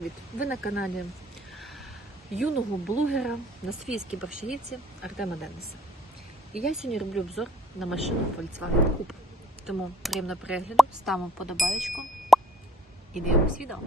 Привіт! Ви на каналі юного блогера на Софійській борщагівці Артема Дениса. І я сьогодні роблю обзор на машину Volkswagen Coupe. Тому приємно перегляду, ставимо подобаєчку і дивимось відео.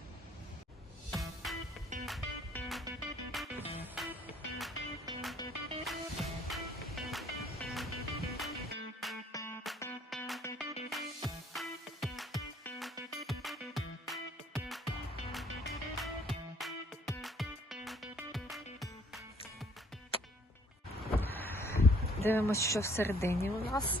Дивимось, що всередині у нас.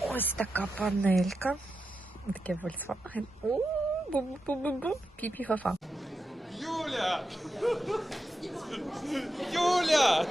Ось така панелька. Таке Volkswagen. Пі-пі-фа-фа. Юля! Юля!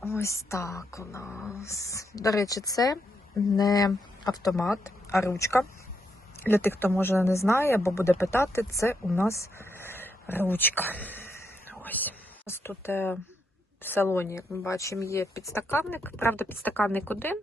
Ось так у нас. До речі, це не автомат, а ручка. Для тих, хто може не знає або буде питати, це у нас ручка. Ось. Нас тут е, в салоні, ми бачимо, є підстаканник. Правда, підстаканник один.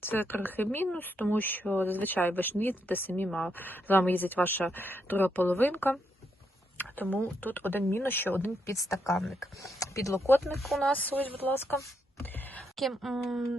Це трохи мінус, тому що зазвичай ви ж не їздите самі, а з вами їздить ваша друга половинка. Тому тут один мінус, що один підстаканник. Підлокотник у нас, ось, будь ласка.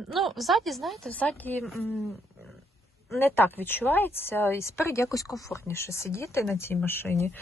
Ну, ззаді, знаєте, ззаді не так відчувається, і спереді якось комфортніше сидіти на цій машині.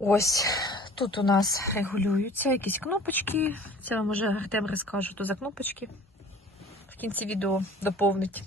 Ось тут у нас регулюються якісь кнопочки. Це вам може Артем розкаже, то за кнопочки. В кінці відео доповнить.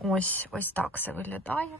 Ось, ось так все виглядає.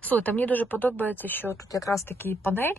Слухайте, мені дуже подобається, що тут якраз такий панель.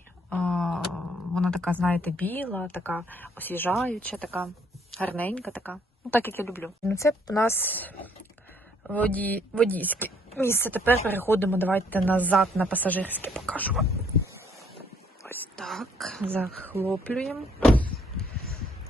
Вона така, знаєте, біла, така освіжаюча, така гарненька, така. Ну, так як я люблю. Ну, це у нас воді... водійське місце. Тепер переходимо. Давайте назад на пасажирське покажу. Так. Захлоплюємо.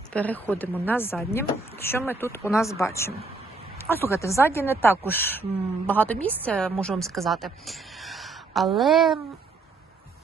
Переходимо на заднє. Що ми тут у нас бачимо? А слухайте, взаді не так уж багато місця, можу вам сказати. Але,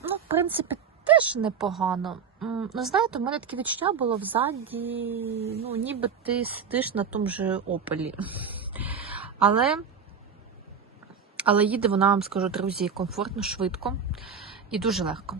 ну, в принципі, теж непогано. Ну, знаєте, у мене таке відчуття було взаді, ну, ніби ти сидиш на тому же опелі. Але, але їде вона, вам скажу, друзі, комфортно, швидко і дуже легко.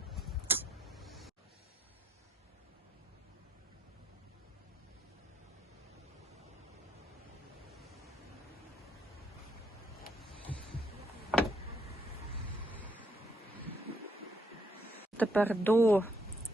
Тепер до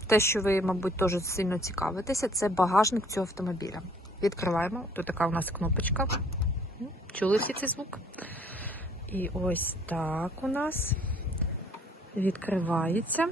те, що ви, мабуть, теж сильно цікавитеся, це багажник цього автомобіля. Відкриваємо. Тут така у нас кнопочка. Чули всі цей звук? І ось так у нас відкривається.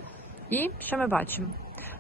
І що ми бачимо?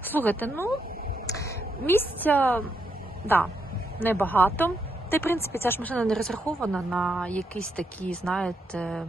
Слухайте, ну, місця, да, небагато. Та, й, в принципі, ця ж машина не розрахована на якісь такі, знаєте,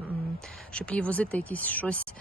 щоб її возити якісь щось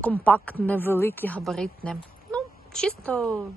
компактне, велике, габаритне. Ну, чисто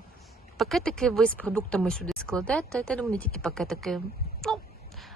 пакетики ви з продуктами сюди складете. Та я думаю, не тільки пакетики. Ну,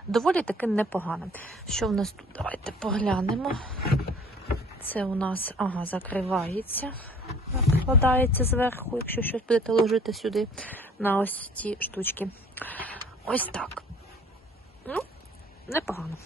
доволі таки непогано. Що в нас тут? Давайте поглянемо. Це у нас, ага, закривається, накладається зверху, якщо щось будете ложити сюди на ось ці штучки. Ось так. Ну, непогано.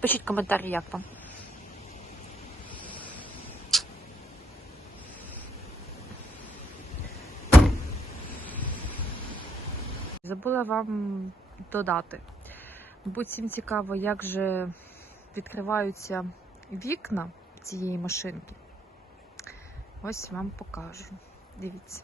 Пишіть коментарі, як вам. Забула вам додати. Мабуть, всім цікаво, як же відкриваються вікна цієї машинки. Ось вам покажу. Дивіться,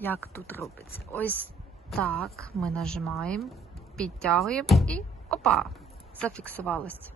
як тут робиться. Ось так ми нажимаємо, підтягуємо і опа! Зафіксувалось.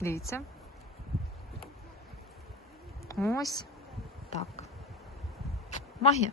Дивіться. Ось так. Магія.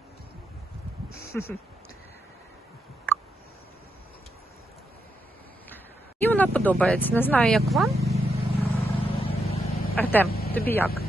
І вона подобається. Не знаю, як вам. Артем, тобі як?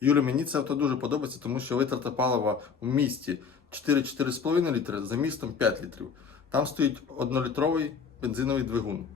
Юля, мені це авто дуже подобається, тому що витрата палива у місті 4-4,5 літри, за містом 5 літрів. Там стоїть 1-літровий бензиновий двигун.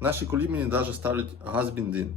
Наші колії мені навіть ставлять газ-бензин.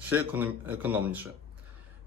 Ще економ... економніше.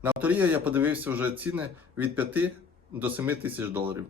На авторія я подивився вже ціни від 5 до 7 тисяч доларів.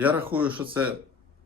Я рахую, що це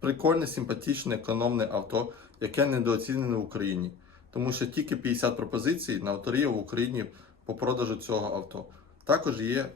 прикольне, симпатичне, економне авто, яке недооцінене в Україні. Тому що тільки 50 пропозицій на авторія в Україні по продажу цього авто. Також є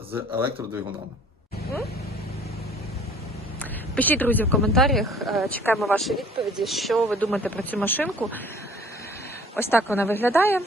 з електродвигунами. Пишіть, друзі, в коментарях. Е, Чекаємо ваші відповіді, що ви думаєте про цю машинку. Ось так вона виглядає.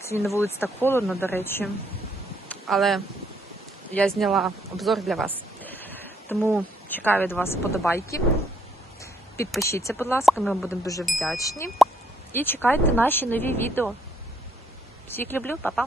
Сьогодні на вулиці так холодно, до речі. Але я зняла обзор для вас. Тому чекаю від вас вподобайки. Підпишіться, будь ласка, ми вам будемо дуже вдячні. І чекайте наші нові відео. Всіх люблю, па-па!